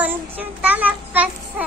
onde tá na peça.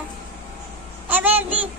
É verde.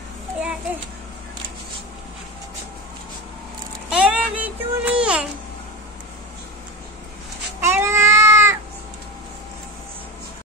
É verde tuninha. É na...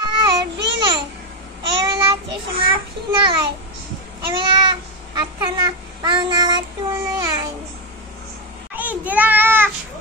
É bine. É na chishma kina. É na atana pauna la tuninha. Idra.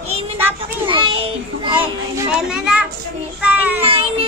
Imina pinai. É mena pinai. Pinai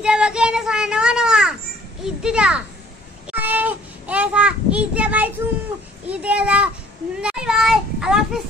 ಇದೇ ಬಗ್ಗೆ ಏನು ಸಣ್ಣವ ನವ ಇದ್ದೀರಾ ಏಸಾ ಇದೇ ಬಾಯ್ ಸುಮ್ ಇದೇ ಬಾಯ್ ಅಲಾಫಿಸ್